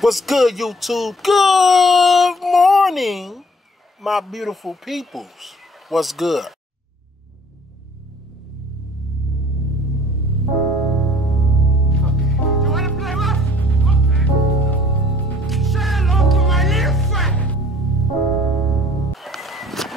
What's good, YouTube? Good morning, my beautiful peoples. What's good?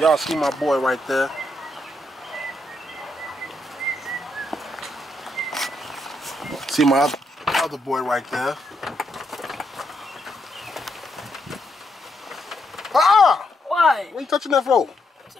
Y'all see my boy right there? See my other boy right there? Why? What you touching that for?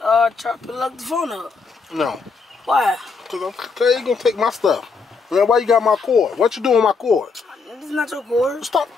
Uh, try to plug the phone up. No. Why? Cause I'm okay, you gonna take my stuff. Man, why you got my cord? What you doing with my cord? This is not your cord. Stop.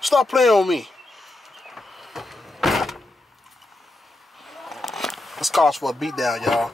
Stop playing on me. This calls for a beat down, y'all.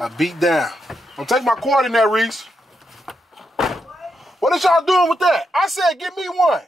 A beat down. Don't take my cord in there, Reese. What is y'all doing with that? I said, give me one.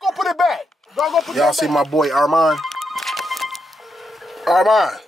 Go put it back. Go, go put y'all see my boy Armand? Armand.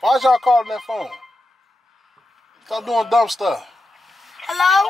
Why is y'all calling that phone? Stop doing dumb stuff. Hello?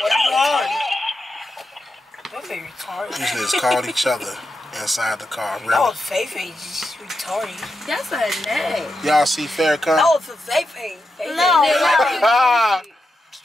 What are you on? You're very retarded. These niggas called each other inside the car. That Really. was Faith just retarded. That's her name. Y'all see Farrakhan? That was for Faith Faith. No.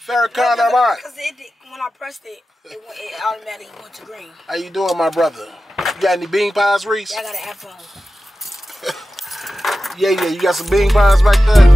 Farrakhan Armand. Because it when I pressed it, it, went, it automatically went to green. How you doing, my brother? You got any bean pies, Reese? Yeah, I got an iPhone. Yeah, yeah. You got some bean pies back there?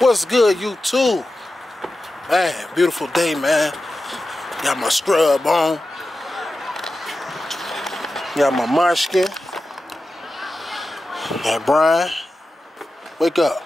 What's good, YouTube? Man, beautiful day, man. Got my scrub on. Got my munchkin. That Brian. Wake up.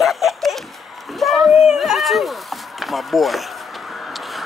My boy.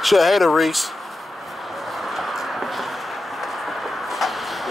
Should hate her, Reese.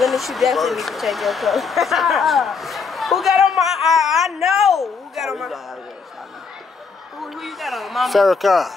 Linda, you definitely need to take your clothes. Who got on my? I, I know. Who got on my? Who, who you got on? Mama. Farrakhan.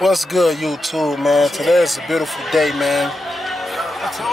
What's good, YouTube, man? Today is a beautiful day, man.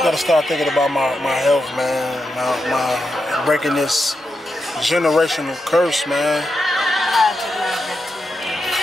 Gotta start thinking about my, my health, man. My, my breaking this generational curse, man.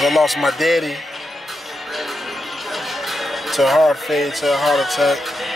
I lost my daddy to a heart failure, to a heart attack.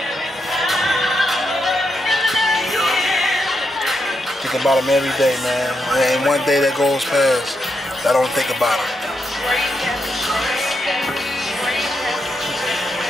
Think about him every day, man. There ain't one day that goes past I don't think about him.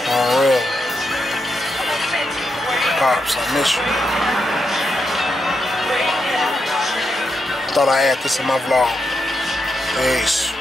On real. Pops, I miss you. Thought I had this in my vlog. Peace.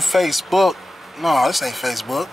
Facebook? No, this ain't Facebook.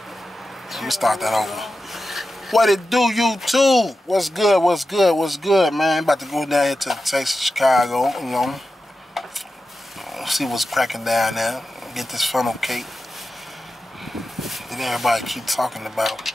Let me start that over. What it do, YouTube? What's good? What's good? What's good, man? About to go down here to Taste of, Chicago, you know. See what's cracking down there. Get this funnel cake. That everybody keep talking about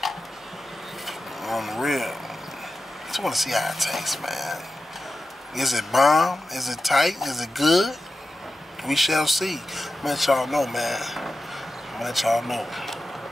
on the real. Just want to see how it tastes, man. Is it bomb? Is it tight? Is it good? We shall see. Let y'all know, man. Let y'all know.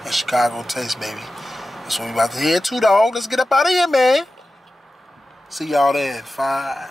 That Chicago taste, baby. That's what we about to head to, dog. Let's get up out of here, man. See y'all there in five,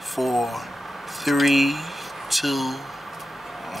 four, three, two,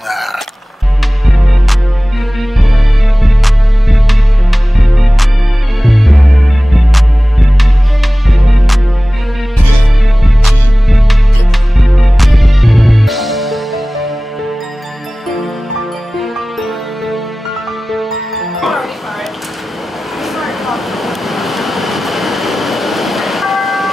nah.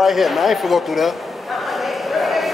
Right here, man. I ain't finna go through there.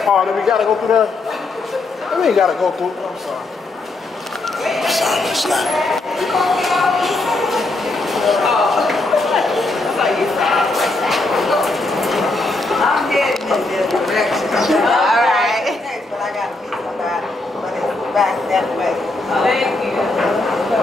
Oh, then we gotta go through there. Then we ain't gotta go through. I'm sorry. I'm sorry, it's not. I'm heading in this direction. All right. But I gotta meet somebody, but it's back that way. Thank you.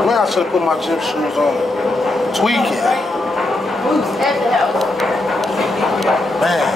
Man, I should have put my gym shoes on. Tweaking. Man.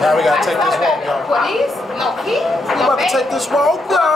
Now we gotta take this walk, y'all. Police? No kids? We No about to take this walk, yo.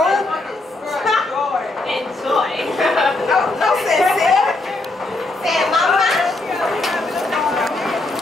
Enjoy. Oh, no sense, Sid. Say, mama.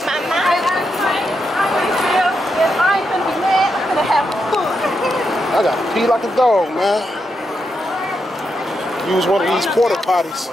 Mama. I ain't gonna be mad. I'm gonna have fun. I gotta pee like a dog, man. Use one of these porta potties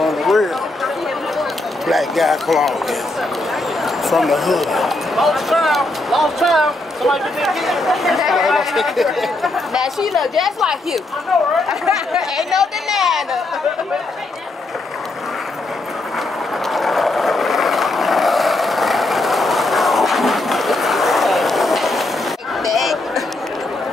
on the rear. Black guy clone from the hood. Lost child, lost child. Somebody get that Now she look just like you. I know, right? ain't no denying her.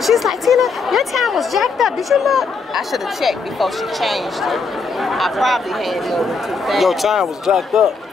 She's like, Tina, your time was jacked up. Did you look? I should have checked before she changed it. I probably had more than two thousand. Your time was jacked up.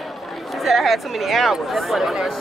She said I had too many hours. That's what it was.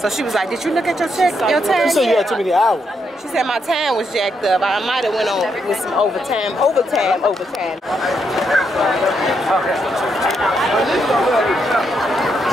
So she was like, "Did you look at your check, your time?" You said you had too many hours. She said my time was jacked up. I might have went on with some overtime, overtime, overtime.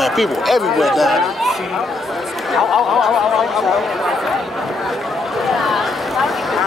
Man, people everywhere down there.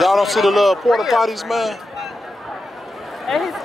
Y'all don't see the little porta potties, man? It's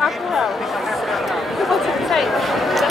like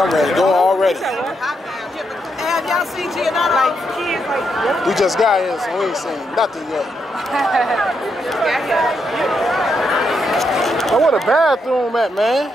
I'm ready to go already. Have y'all seen Gianna? Like kids, like We just got here, so we ain't seen nothing yet. Now, where the bathroom at, man?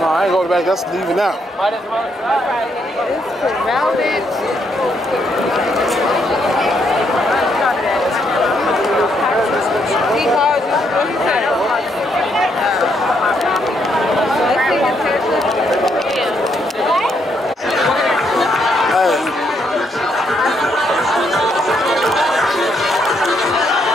No, I ain't going back. That's leaving out. Hey. Man, it's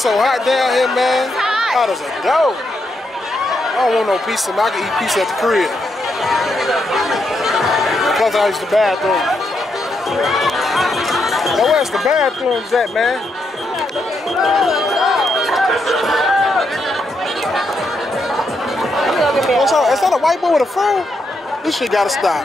so hot down here, man. Hot as a dough. I don't want no pizza. man. I can eat pizza at the crib. Plus, I use the bathroom. Now, where's the bathrooms at, man? What's up? Is that a white boy with a fro? This shit gotta stop.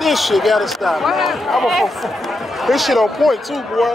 This shit gotta stop, man. I'm a, this shit on point too, boy.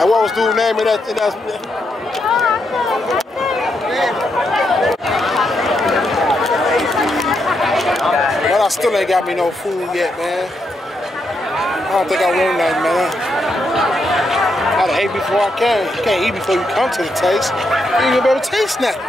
And what was dude name in that? In that but I still ain't got me no food yet, man. I don't think I want that, man. I gotta eat before I can. You can't eat before you come to the taste. You ain't gonna be able to taste nothing.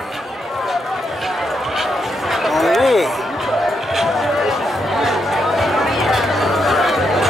On the real.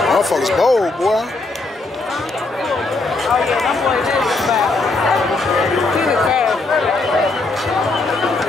Motherfuckers bold, boy.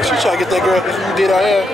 She try to get that girl you did her hair.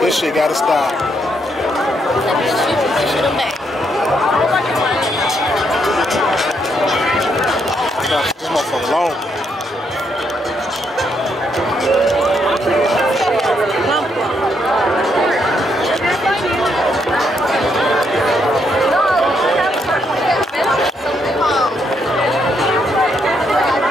This shit gotta stop.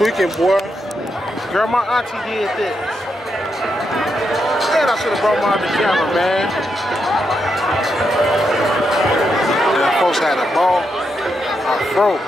Tweaking, boy. Girl, my auntie did this. I should have brought my other camera, man. Yeah, folks had a ball, a throat.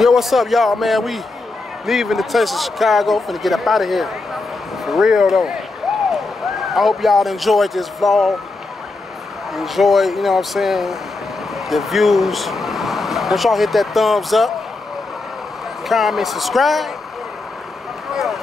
Yo, what's up, y'all, man? We leaving the of Chicago. Finna get up out of here. For real though. I hope y'all enjoyed this vlog. Enjoy, you know what I'm saying, the views. Don't y'all hit that thumbs up, comment, subscribe.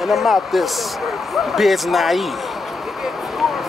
And I'm out this biz naive.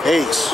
Peace.